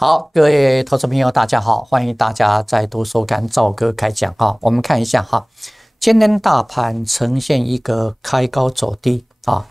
好，各位投资朋友，大家好，欢迎大家再度收看赵哥开讲哈。我们看一下哈，今天大盘呈现一个开高走低啊。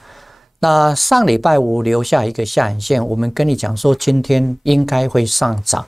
那上礼拜五留下一个下影线，我们跟你讲说今天应该会上涨，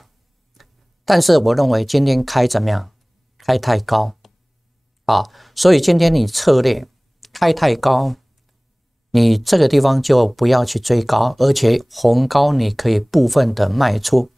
但是我认为今天开怎么样？开太高啊，所以今天你策略开太高。你这个地方就不要去追高，而且红高你可以部分的卖出。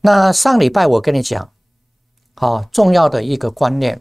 那上礼拜我跟你讲，好重要的一个观念，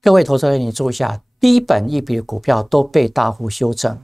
各位投资人你注意一下，低本一笔股票都被大幅修正。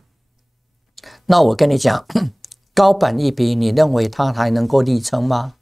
那我跟你讲，高本一笔，你认为它还能够立撑吗？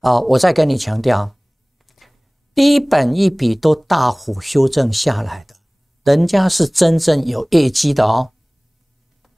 啊，我再跟你强调，低本一笔都大幅修正下来的。人家是真正有业绩的哦，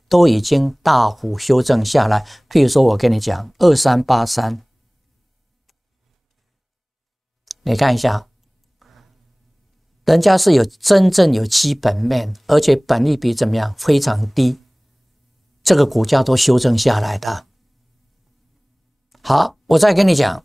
都已经大幅修正下来。譬如说，我跟你讲，二三八三，你看一下，人家是有真正有基本面，而且本利比怎么样？非常低，这个股价都修正下来的。好，我再跟你讲，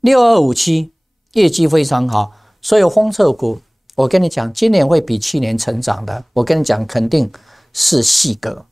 六二五七业绩非常好，所有封测股。我跟你讲，今年会比去年成长的。我跟你讲，肯定是细格。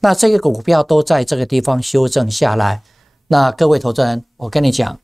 那这个股票都在这个地方修正下来。那各位投资人，我跟你讲，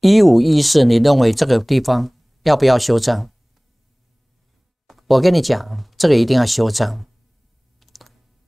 一五一四，你认为这个地方要不要修正？我跟你讲，这个一定要修正，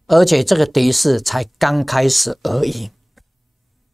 而且这个跌势才刚开始而已。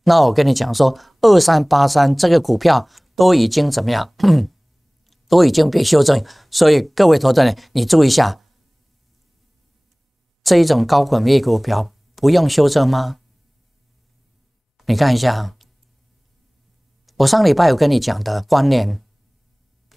那我跟你讲说，二三八三这个股票都已经怎么样？都已经被修正，所以各位投资人，你注意一下，这一种高股息股票不用修正吗？你看一下，我上礼拜有跟你讲的观念，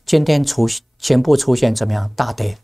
今天出全部出现怎么样大跌？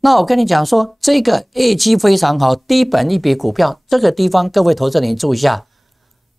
那我跟你讲说，这个业绩非常好，低本一笔股票，这个地方各位投资人注意一下，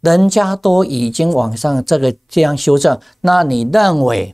人家都已经往上这个这样修正，那你认为？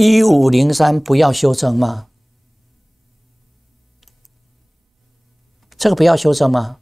一五零三不要修正吗？这个不要修正吗？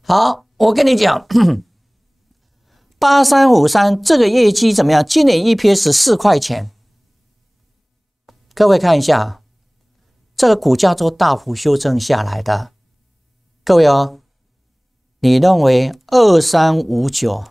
好，我跟你讲，八三五三这个业绩怎么样？今年 EPS 四块钱，各位看一下，这个股价都大幅修正下来的。各位哦，你认为二三五九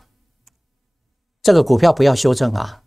这个股票不要修正啊？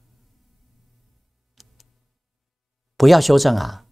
不要修正啊，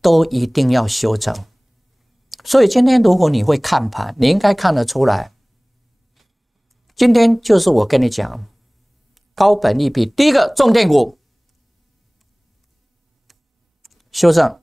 都一定要修正。所以今天如果你会看盘，你应该看得出来。今天就是我跟你讲，高本利比，第一个重点股修正，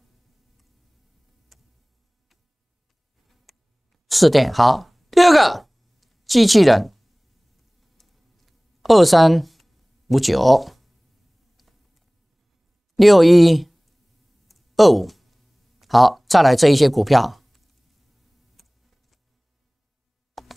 四点好。第二个机器人二三五九。六一二五，好，再来这一些股票，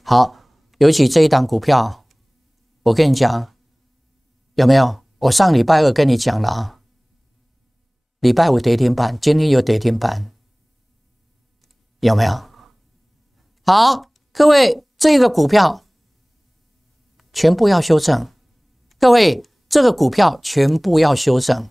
好，尤其这一档股票，我跟你讲，有没有？我上礼拜二跟你讲了啊，礼拜五跌停板，今天又跌停板，有没有？好，各位，这个股票全部要修正，各位，这个股票全部要修正。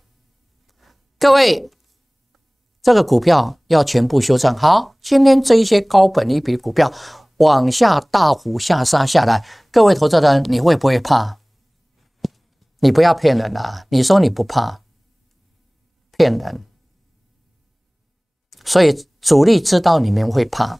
各位，这个股票要全部修正好。今天这一些高本一笔股票往下大幅下杀下来，各位投资人，你会不会怕？你不要骗人啊！你说你不怕，骗人。所以主力知道你们会怕，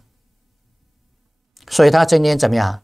所以他今天怎么样？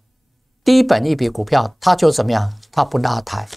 低本一笔股票，他就怎么样？他不拉抬。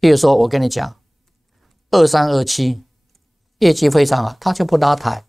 比如说，我跟你讲，二三二七。业绩非常好，它就不拉抬，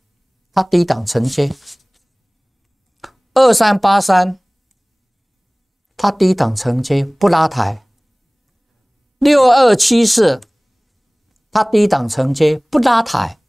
它低档承接。二三八三，它低档承接不拉抬。六二七四，它低档承接不拉抬。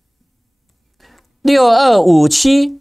六二五七，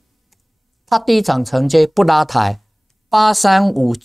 它低档承接不拉抬。八三五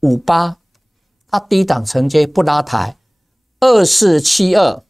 五八，它低档承接不拉抬。二四七二。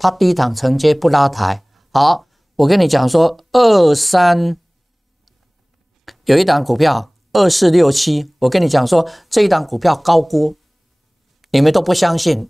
它低档承接不拉抬，好，我跟你讲说，二三有一档股票二四六七，我跟你讲说这一档股票高估，你们都不相信，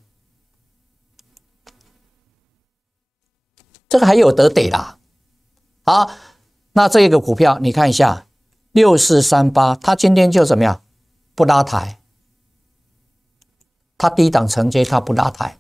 这个还有得得啦。好，那这个股票你看一下六四三八，它今天就怎么样？不拉抬，它低档承接，它不拉抬。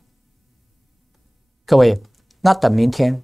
各位，那等明天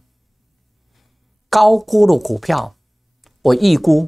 高估的股票，我预估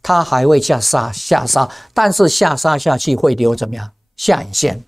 它还会下杀下杀，但是下杀下去会留怎么样下影线？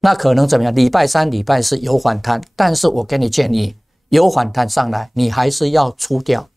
那可能怎么样？礼拜三、礼拜四有反弹，但是我给你建议，有反弹上来，你还是要出掉，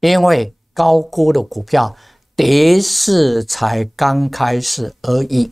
因为高估的股票。跌势才刚开始而已，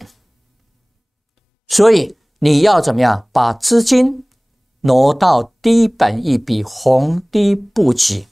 所以你要怎么样把资金挪到低本一笔红低布局？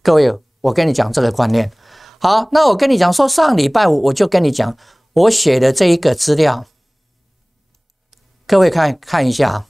各位，我跟你讲这个观念。好，那我跟你讲说，上礼拜五我就跟你讲，我写的这一个资料，各位看看一下。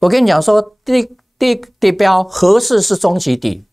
我跟你讲说，低低低标合适是中极底。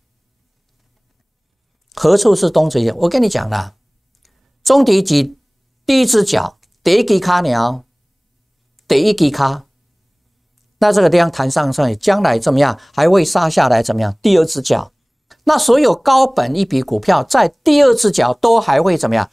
何处是东子眼？我跟你讲了，中底几第一只脚第一根卡鸟，得一根卡，那这个地方弹上上，将来怎么样？还会杀下来怎么样？第二只脚，那所有高本一笔股票在第二只脚都还会怎么样？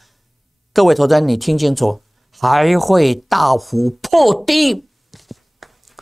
各位投资人，你听清楚，还会大幅破低。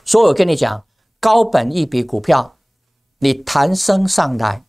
所以我跟你讲，高本一笔股票，你弹升上来。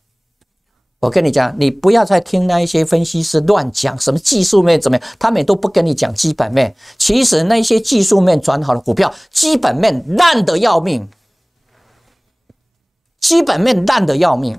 我跟你讲，你不要再听那一些分析师乱讲什么技术面怎么样，他们都不跟你讲基本面。其实那些技术面转好的股票，基本面烂的要命，基本面烂的要命，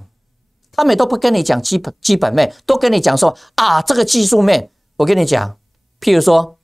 他们都不跟你讲基本基本面，都跟你讲说啊，这个技术面。我跟你讲，譬如说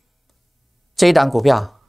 这一档股票，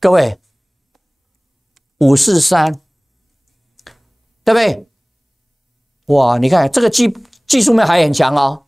各位五四三，对不对？哇，你看这个技技术面还很强哦，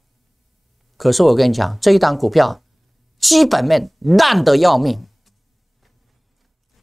可是我跟你讲，这一档股票基本面烂的要命，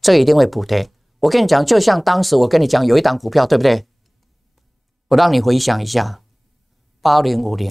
这一定会补跌。我跟你讲，就像当时我跟你讲有一档股票，对不对？我让你回想一下，八零五零。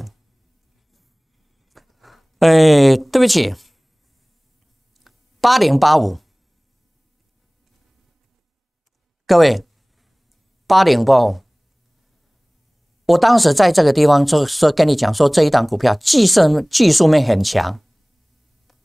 哎，对不起，八零八五，各位，八零八五。我当时在这个地方就说跟你讲说这一档股票技术技术面很强，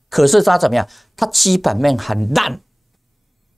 可是它怎么样？它基本面很烂。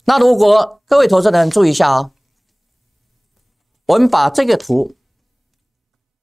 那如果各位投资人注意一下哦，我们把这个图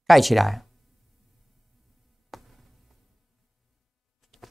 盖起来，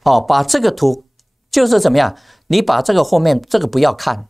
哦，把这个图就是怎么样？你把这个后面这个不要看，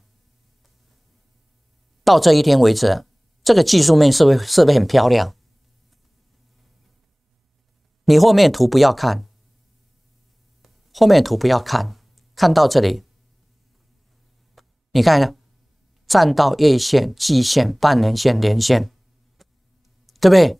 到这一天为止，这个技术面是不是是不是很漂亮？你后面图不要看，后面图不要看，看到这里，你看一下，站到月线、季线、半年线、年线，对不对？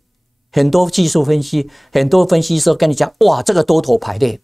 很多技术分析，很多分析师跟你讲，哇，这个多头排列。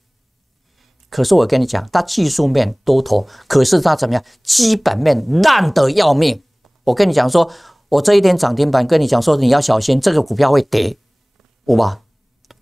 可是我跟你讲，它技术面多头，可是它怎么样？基本面烂得要命。我跟你讲说，我这一天涨停板跟你讲说，你要小心，这个股票会跌，五吧？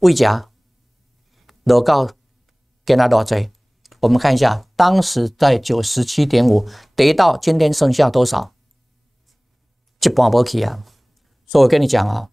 魏家，楼高跟他多少？我们看一下，当时在九十七点五，跌到今天剩下多少？一半不起啊！所以我跟你讲啊，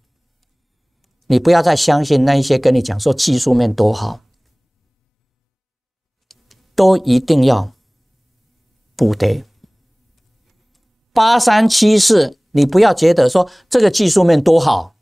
你不要再相信那一些跟你讲说技术面多好，都一定要补跌。八三七四，你不要觉得说这个技术面多好。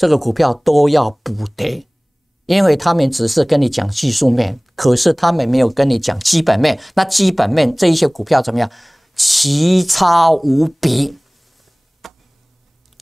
这个股票都要补跌，因为他们只是跟你讲技术面，可是他们没有跟你讲基本面。那基本面这一些股票怎么样？奇差无比。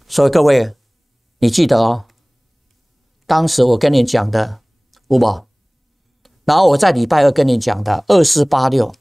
所以各位，你记得哦，当时我跟你讲的，五宝，然后我在礼拜二跟你讲的二四八六，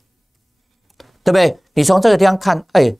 对不对？你从这个地方看，哎，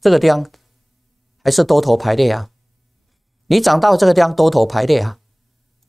这个地方还是多头排列啊。你涨到这个地方多头排列啊，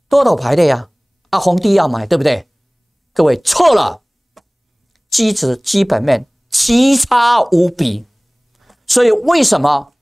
多头排列啊，啊，红低要买，对不对？各位错了，基值基本面奇差无比，所以为什么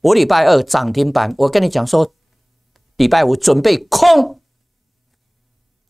我礼拜二涨停板？我跟你讲说，礼拜五准备空，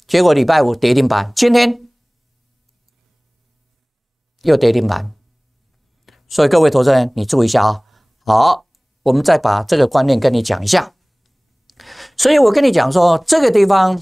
结果礼拜五跌停板，今天又跌停板。所以各位投资人，你注意一下啊。好，我们再把这个观念跟你讲一下。所以我跟你讲说，这个地方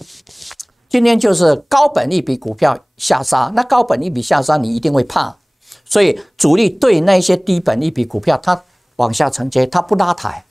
今天就是高本一笔股票下杀，那高本一笔下杀，你一定会怕。所以主力对那些低本一笔股票，它往下承接，它不拉抬，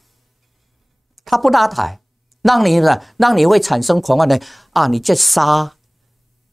它不拉抬，让你呢，让你会产生狂妄的啊！你再杀，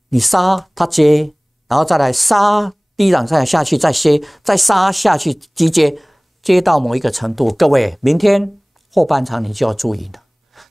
你杀它接，然后再来杀。低档再下去，再接，再杀下去，急接，接到某一个程度，各位，明天后半场你就要注意了。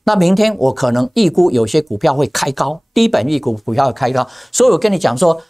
那明天我可能预估有些股票会开高，低本预估股票会开高，所以我跟你讲说，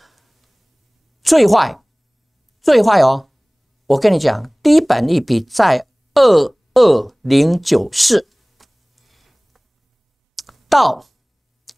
最坏，最坏哦，我跟你讲，低本利比在二二零九四到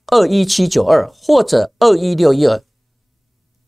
二一七九二或者二一六一二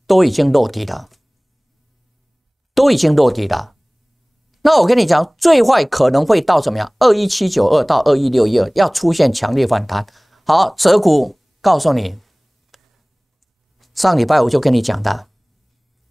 都已经落地了。都已经落地了，那我跟你讲，最坏可能会到怎么样？二一七九二到二一六一二要出现强烈反弹。好，择股告诉你，上礼拜我就跟你讲的，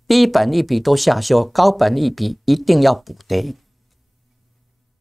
低本一笔都下修，高本一笔一定要补跌。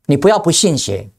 你不要不信邪，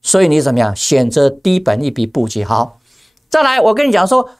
所以你怎么样？选择低本一笔布局好。再来，我跟你讲说，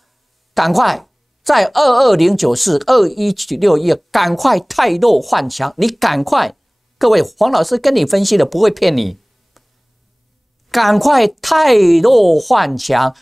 赶快。在二二零九四二一九六一，赶快泰弱换强，你赶快，各位黄老师跟你分析的不会骗你，赶快泰弱换强，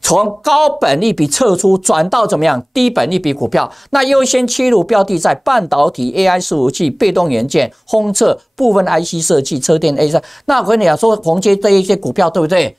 从高本利比撤出，转到怎么样低本利比股票，那优先切入标的在半导体、AI 服务器、被动元件、轰测部分 IC 设计、车电 A 三，那我跟你讲说黄金这一些股票对不对？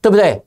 对不对？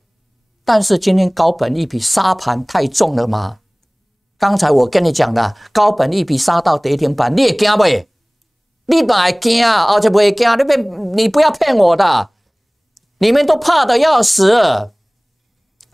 但是今天高本一笔杀盘太重了吗？刚才我跟你讲的，高本一笔杀到跌停板，你也惊不？你本来惊啊，而且不会惊，你别你不要骗我的，你们都怕的要死，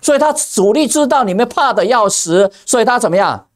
所以他主力知道你们怕的要死，所以他怎么样？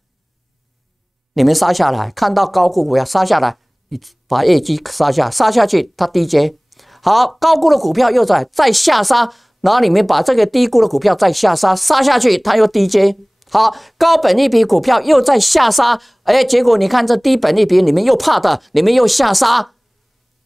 你们杀下来，看到高估股要杀下来，你把业绩杀下，杀下去，它低阶，好，高估的股票又在再下杀。然后你们把这个低估的股票再下杀，杀下去它又低接，好，高本一笔股票又在下杀，哎，结果你看这低本一笔，你们又怕的，你们又下杀，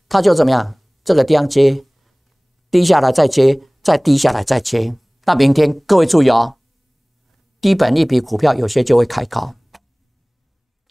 它就怎么样？这个地方接，低下来再接，再低下来再接。那明天各位注意哦，低本一笔股票有些就会开高，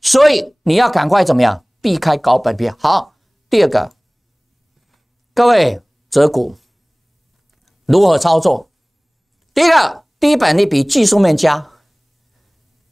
所以你要赶快怎么样避开高本币。好，第二个，各位择股。如何操作？第一个，低本利比技术面加，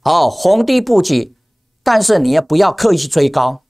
好红低布局，但是你也不要刻意去追高。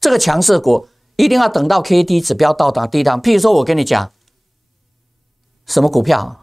这个强势股一定要等到 K D 指标到达低档。譬如说，我跟你讲，什么股票？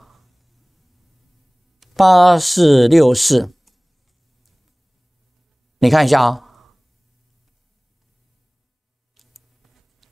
八四六四，你看一下啊，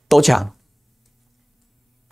都强！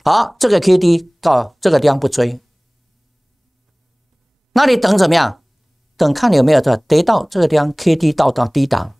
好，这个 K D 到这个地方不追，那你等怎么样？等看你有没有的得到这个地方 K D 到达低档，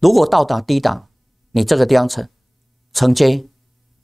如果到达低档，你这个地方承承接，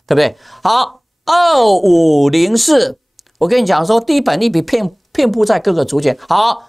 对不对？好，二五零四，我跟你讲说，低本利比遍遍布在各个组件。好，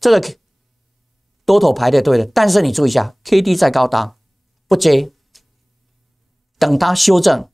这个多头排列对的，但是你注意一下，K D 在高档不接，等它修正。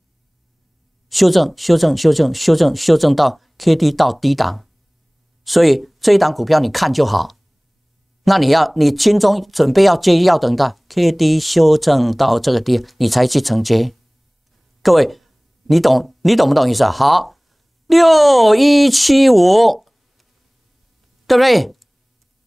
修正，修正，修正，修正，修正到 K D 到低档，所以这一档股票你看就好。那你要，你心中准备要接，要等到 K D 修正到这个地，你才去承接。各位，你懂，你懂不懂意思？好，六一七五，对不对？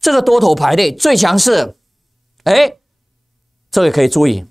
这个多头排列最强势，哎，这个可以注意，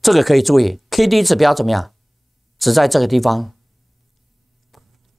这个可以注意，K D 指标怎么样？只在这个地方，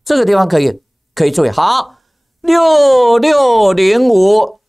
这个地方可以可以注意好，六六零五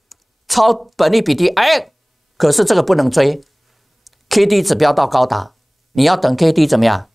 超本利比低，哎，可是这个不能追，K D 指标到高达，你要等 K D 怎么样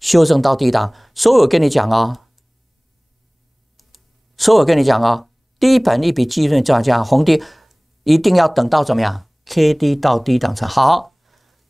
修正到低档，所以我跟你讲啊，所以我跟你讲啊，低本利比基润这样红低一定要等到怎么样？K D 到低档才好。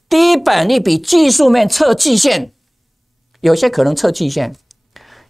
低本利比技术面测季线，有些可能测季线，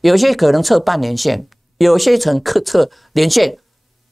有些可能测半年线，有些层可测连线。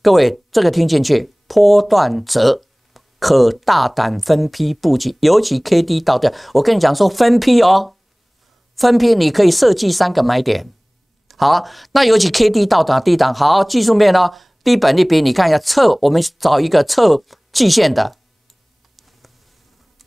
各位这个听进去，波段则可大胆分批布局，尤其 K D 到掉，我跟你讲说分批哦，分批你可以设计三个买点。好，那尤其 K D 到达低档，好，技术面呢？低本利比，你看一下测，我们找一个测季线的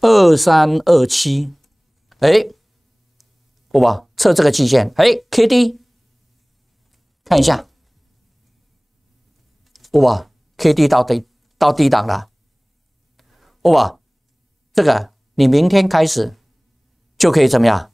二三二七，哎，好吧，测这个季线，哎，K D，看一下，好吧，K D 到低到低档了，好吧，这个你明天开始就可以怎么样？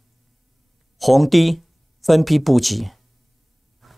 红低分批布局，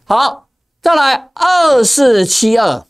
好。再来二四七二，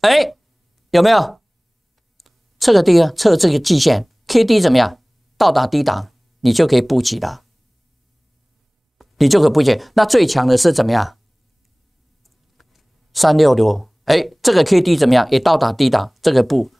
哎，有没有测个低啊？测这个季线，K D 怎么样？到达低档，你就可以布局了，你就可以布局。那最强的是怎么样？三六六，哎，这个 K D 怎么样？也到达低档，这个布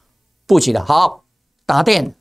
布局的。好，打电，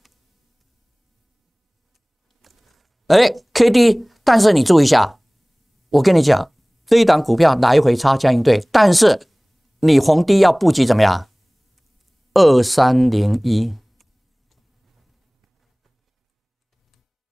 哎，K D，但是你注意一下，我跟你讲。这一档股票来回差将应对，但是你红低要布局怎么样？二三零一，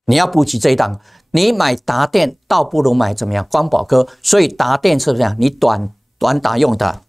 你要布局这一档，你买达电倒不如买怎么样？光宝科，所以达电是不是这样？你短短打用的，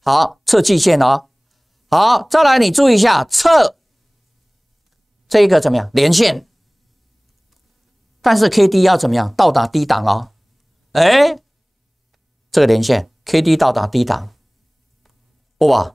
好测季线哦。好，再来你注意一下测这个怎么样？连线，但是 K D 要怎么样？到达低档哦，哎。这个连线，K D 到达低档，哇，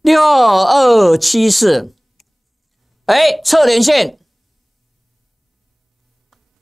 六二七四，哎，测连线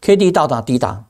，K D 到达低档，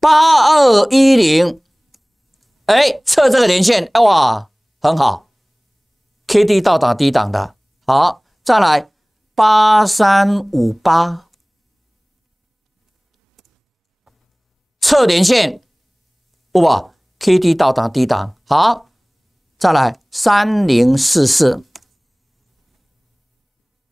八二一零，哎，测这个连线，哇，很好，K D 到达低档的，好，再来八三五八，测连线。哇，K D 到达低档，好，再来三零四四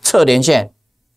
测连线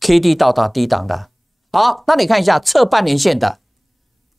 ，K D 到达低档的，好，那你看一下测半年线的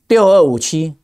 六二五七，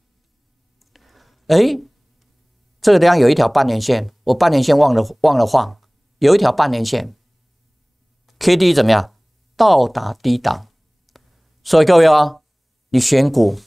哎，这个地方有一条半年线，我半年线忘了忘了放，有一条半年线，K D 怎么样？到达低档，所以各位啊，你选股。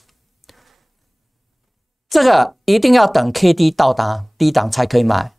这个一定要等 K D 到达低档才可以买，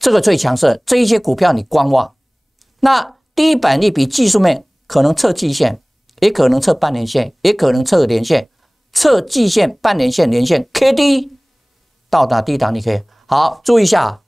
这个最强势。这一些股票你观望。那低板利比技术面可能测季线，也可能测半年线，也可能测年线。测季线、半年线、年线，K D 到达低档你可以好注意一下。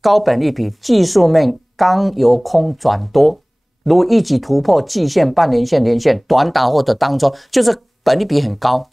高本利比技术面刚由空转多，如一举突破季线、半年线、年线，短打或者当中就是本利比很高，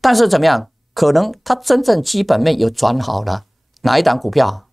但是怎么样？可能它真正基本面有转好了，哪一档股票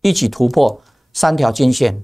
一起突破三条均线？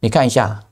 你看一下，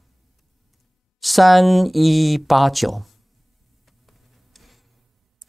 三一八九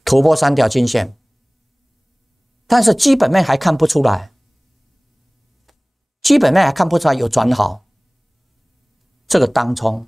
突破三条均线，但是基本面还看不出来，基本面还看不出来有转好。这个当冲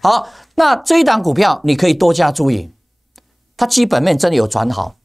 好，那这一档股票你可以多加注意。它基本面真的有转好，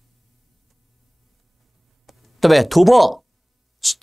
对不对？突破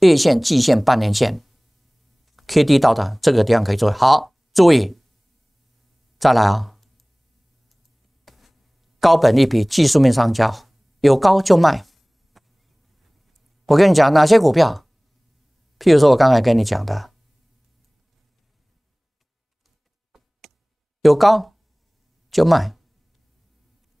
月线、季线、半年线，K D 到达这个地方可以做好，注意，再来啊！高本利比技术面上交，有高就卖。我跟你讲哪些股票？譬如说我刚才跟你讲的，有高就卖。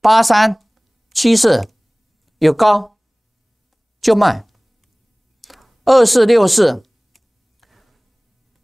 八三七四有高就卖，二四六四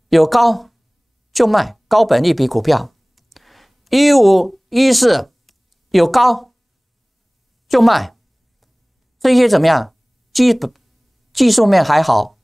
有高就卖，高本利比股票，一五一四有高就卖，这些怎么样？基本技术面还好，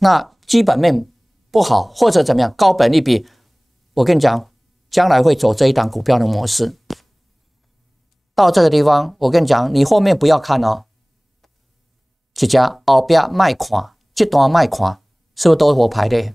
那基本面不好或者怎么样？高本利比，我跟你讲，将来会走这一档股票的模式。到这个地方，我跟你讲，你后面不要看哦。一家后边卖款，这段卖款，是不是都是我排的？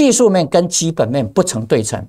技术面跟基本面不成对称，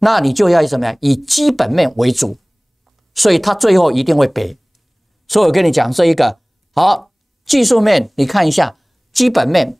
那你就要以什么呀？以基本面为主，所以它最后一定会赔。所以我跟你讲这一个好技术面，你看一下基本面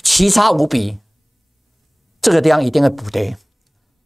奇差无比，这个地方一定会补跌。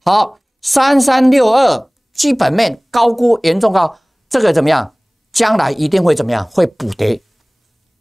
好，三三六二基本面高估严重高，这个怎么样？将来一定会怎么样？会补跌。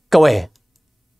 各位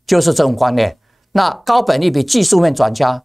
就是这种观念。那高本利比技术面转加，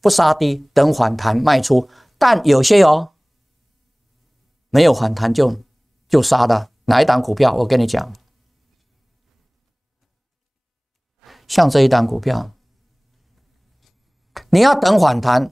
不杀低，等反弹卖出。但有些哦，没有反弹就就杀的哪一档股票？我跟你讲，像这一档股票，你要等反弹，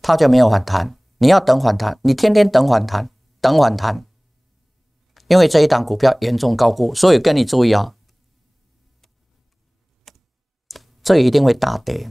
它就没有反弹。你要等反弹，你天天等反弹，等反弹，因为这一档股票严重高估，所以跟你注意啊。这一定会大跌，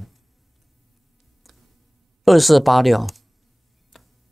二四八六，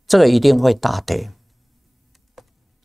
这个一定会大跌，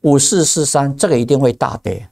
五四四三，这个一定会大跌，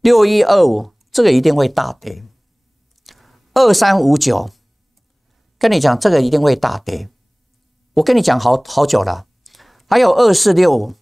六一二五，这个一定会大跌，二三五九，跟你讲，这个一定会大跌，我跟你讲好好久了，还有二四六五，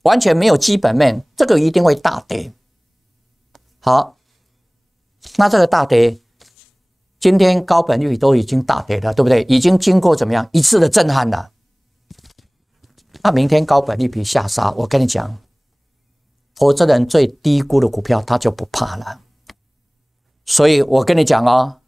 完全没有基本面，这个一定会大跌。好，那这个大跌。今天高本率都已经大跌了，对不对？已经经过怎么样一次的震撼了？那明天高本率比下杀，我跟你讲，投资人最低估的股票他就不怕了。所以我跟你讲哦，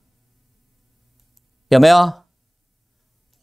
有没有？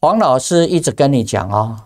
黄老师一直跟你讲哦，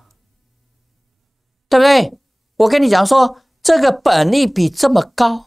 对不对？我跟你讲说，这个本利比这么高，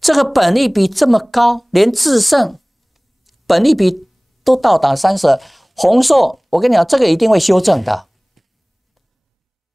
这个本利比这么高，连智胜。本利比都到达三十，红硕，我跟你讲，这个一定会修正的，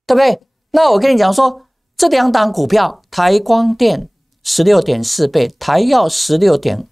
对不对？那我跟你讲说，这两档股票，台光电十六点四倍，台药十六点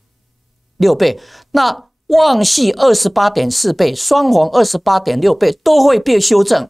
六倍，那旺系二十八点四倍，双黄二十八点六倍，都会被修正。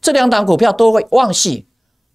这两档股票都会旺系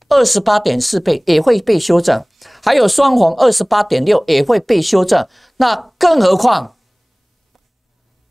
二十八点四倍也会被修正。还有双红二十八点六也会被修正，那更何况，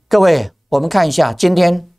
各位，我们看一下今天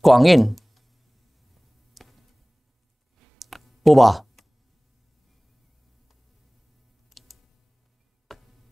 广运不吧？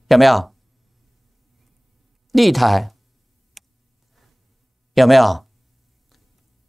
有没有？立台有没有？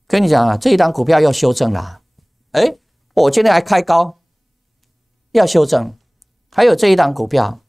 跟你讲啊，这一张股票要修正了。哎，我今天还开高。要修正，还有这一档股票，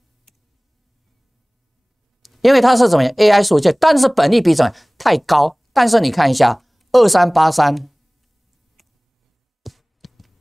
因为它是怎么样 AI 数据，但是本利比怎么样太高？但是你看一下二三八三，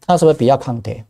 它是不是比较抗跌？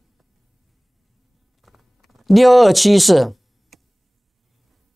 六二七四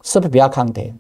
是不是比较抗跌？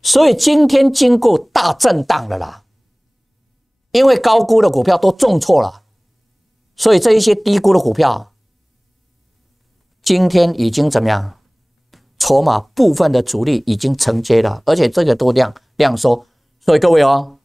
所以今天经过大震荡了啦，因为高估的股票都重挫了，所以这一些低估的股票。今天已经怎么样？筹码部分的主力已经承接了，而且这个都量量缩，所以各位哦，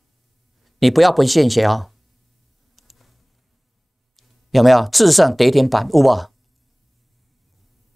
你不要不信邪哦。有没有制胜跌停板？有吧？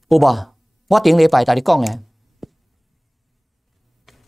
有吧？我顶礼拜跟你讲呢，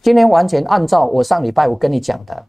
今天完全按照我上礼拜我跟你讲的，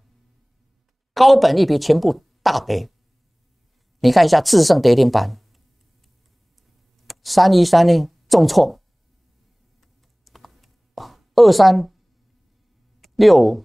高本一笔全部大跌。你看一下制胜跌停板。三一三零重挫，二三六五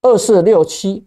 二四六七，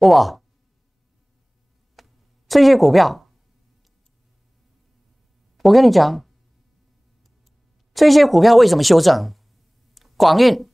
哇！这些股票，我跟你讲，这些股票为什么修正？广运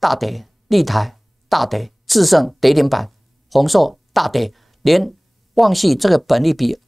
大跌。立台大跌，智胜跌停板，红寿大跌，连旺系这个本利比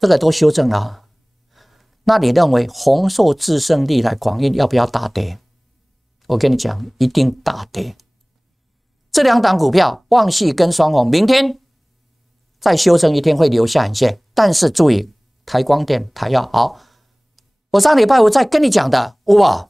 这个都修正了。那你认为红寿、智胜、立台、广运要不要大跌？我跟你讲，一定大跌。这两档股票，旺系跟双红，明天再修正一天会留下影线，但是注意台光电、台药好。我上礼拜五在跟你讲的，哇，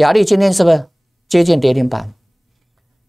雅丽今天是不是接近跌停板？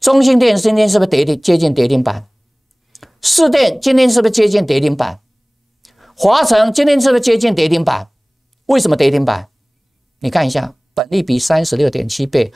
中心电今天是不是跌停接近跌停板？市电今天是不是接近跌停板？华晨今天是不是接近跌停板？为什么跌停板？你看一下，本利比三十六点七倍，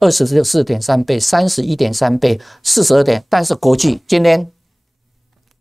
二十六四点三倍，三十一点三倍，四十二点。但是国际今天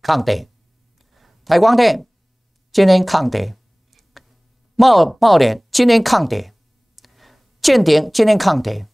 抗跌，台光电今天抗跌，茂茂联今天抗跌，建鼎今天抗跌，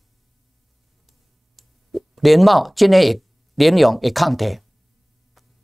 联茂今天也联永也抗跌。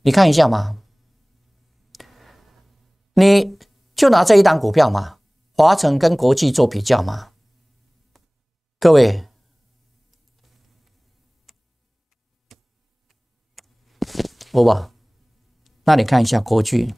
你看一下嘛，你就拿这一档股票嘛，华晨跟国际做比较嘛，各位，好吧，那你看一下国际，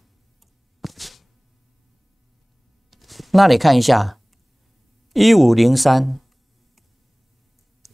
那你看一下一五零三，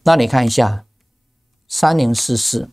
那你看一下三零四四。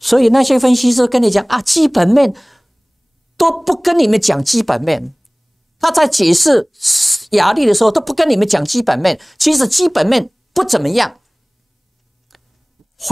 所以那些分析师跟你讲啊，基本面都不跟你们讲基本面。他在解释压力的时候都不跟你们讲基本面，其实基本面不怎么样。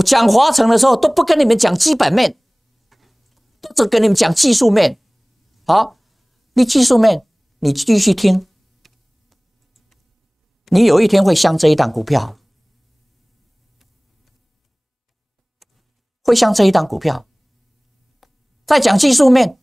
讲华晨的时候都不跟你们讲基本面，都只跟你们讲技术面。好，你技术面你继续听，你有一天会像这一档股票。会像这一档股票，在讲技术面，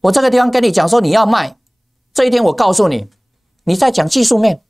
我这个地方跟你讲说你要卖，这一天我告诉你，你在讲技术面。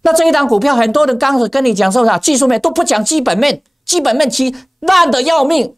那这一档股票，很多人刚才跟你讲说啥技术面都不讲基本面，基本面其烂的要命，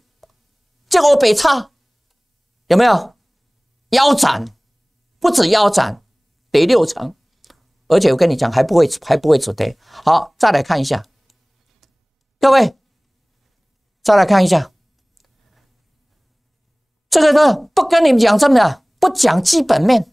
结果北差有没有腰斩？不止腰斩，跌六成，而且我跟你讲还不会还不会止跌。好，再来看一下。各位，再来看一下，这个呢不跟你们讲这么的，不讲基本面，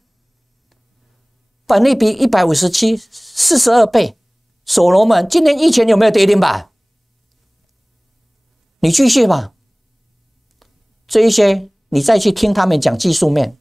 本利比一百五十七，四十二倍，所罗门今天一前有没有跌停板？你继续吧，这一些你再去听他们讲技术面，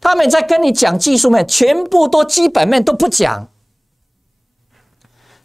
他们在跟你讲技术面，全部都基本面都不讲。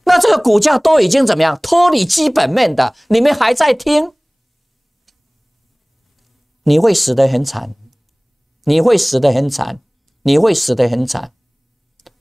那这个股价都已经怎么样脱离基本面的？你们还在听？你会死得很惨，你会死得很惨，你会死得很惨。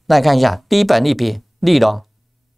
那看一下低本利比，利隆、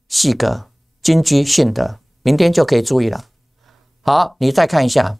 细格、金居、信德，明天就可以注意了。好，你再看一下，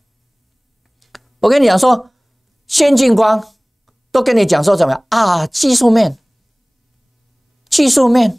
我跟你讲说，先进光都跟你讲说怎么样啊？技术面，技术面。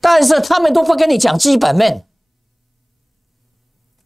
但是他们都不跟你讲基本面，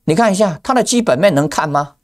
你看一下它的基本面能看吗？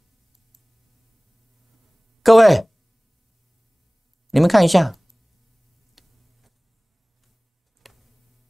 各位，你们看一下，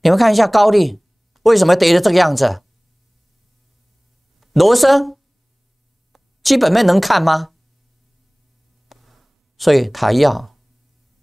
你们看一下高丽为什么跌的这个样子？罗森基本面能看吗？所以台药、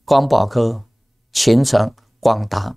光宝科、秦城、广达。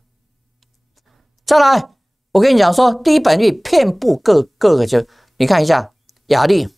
再来，我跟你讲说，低本率遍布各各个就，你看一下雅力，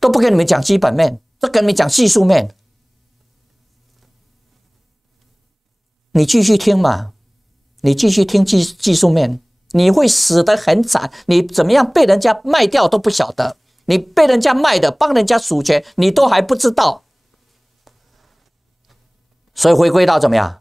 都不跟你们讲基本面，都跟你们讲技术面。你继续听嘛，你继续听技技术面，你会死得很惨。你怎么样被人家卖掉都不晓得，你被人家卖的，帮人家数钱，你都还不知道。所以回归到怎么样，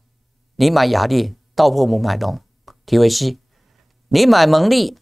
你买雅力。倒不如买龙 TVC，你买蒙利，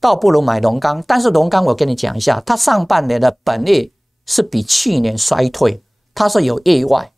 倒不如买龙钢。但是龙钢，我跟你讲一下，它上半年的本利是比去年衰退，它是有意外。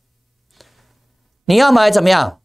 你要买怎么样？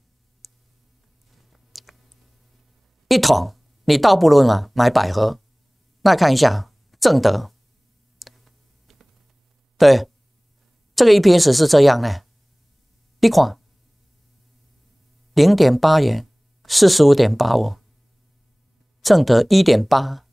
一桶，你倒不如嘛买百合。那看一下正德，对，这个 EPS 是这样呢，你看。零点八元，四十五点八五，正德一点八，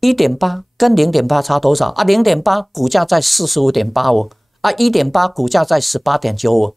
一点八跟零点八差多少啊？零点八股价在四十五点八五啊，一点八股价在十八点九五。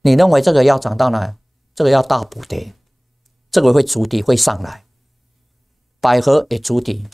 你认为这个要涨到哪？这个要大补跌，这个会筑底会上来，百合也筑底。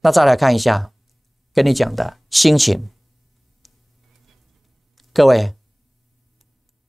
那再来看一下，跟你讲的心情，各位，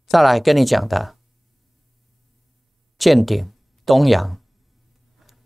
再来跟你讲的见顶东阳，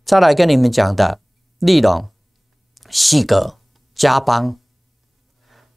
再来跟你们讲的利隆、细格、嘉邦，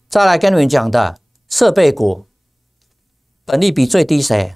再来跟你们讲的设备股，本利比最低谁？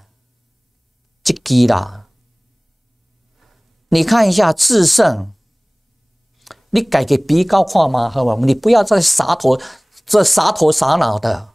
一基啦，你看一下智胜，你改给比高看吗？好吧，你不要再傻头，这傻头傻脑的。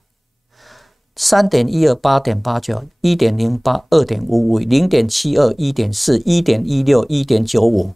三点一二八点八九，一点零八二点五五，零点七二一点四，一点一六一点九五，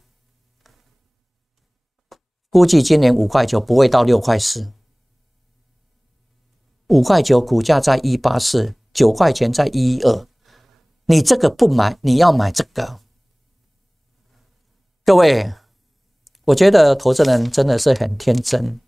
估计今年五块九不会到六块四，五块九股价在一八四，九块钱在一一二。你这个不买，你要买这个。各位，我觉得投资人真的是很天真。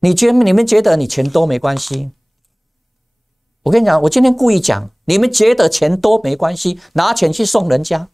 你觉你们觉得你钱多没关系？我跟你讲，我今天故意讲，你们觉得钱多没关系，拿钱去送人家。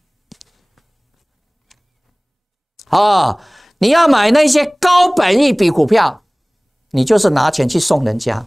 啊，你要买那些高本一笔股票，你就是拿钱去送人家。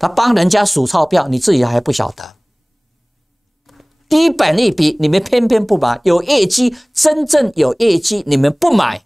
他帮人家数钞票，你自己还不晓得。低本利比，你们偏偏不买；有业绩，真正有业绩，你们不买。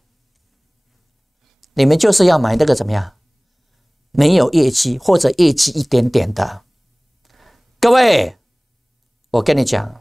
你们就是要买那个怎么样？没有业绩或者业绩一点点的。各位，我跟你讲，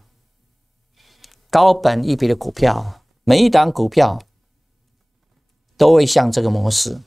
高本一笔的股票，每一档股票都会像这个模式。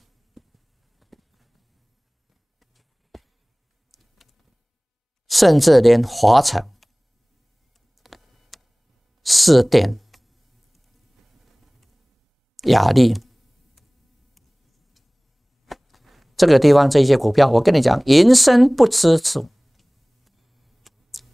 甚至连华晨、四电、雅力。这个地方这些股票，我跟你讲，人生不吃醋，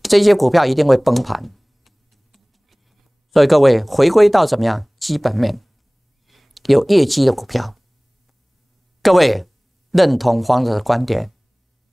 这些股票一定会崩盘。所以各位回归到怎么样？基本面。有业绩的股票，各位认同黄总的观点，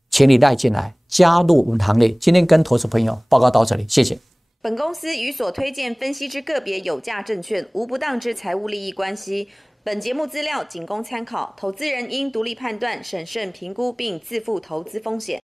请你带进来。加入我们行列。今天跟投资朋友报告到这里，谢谢。本公司与所推荐分析之个别有价证券无不当之财务利益关系。本节目资料仅供参考，投资人应独立判断、审慎评估并自负投资风险。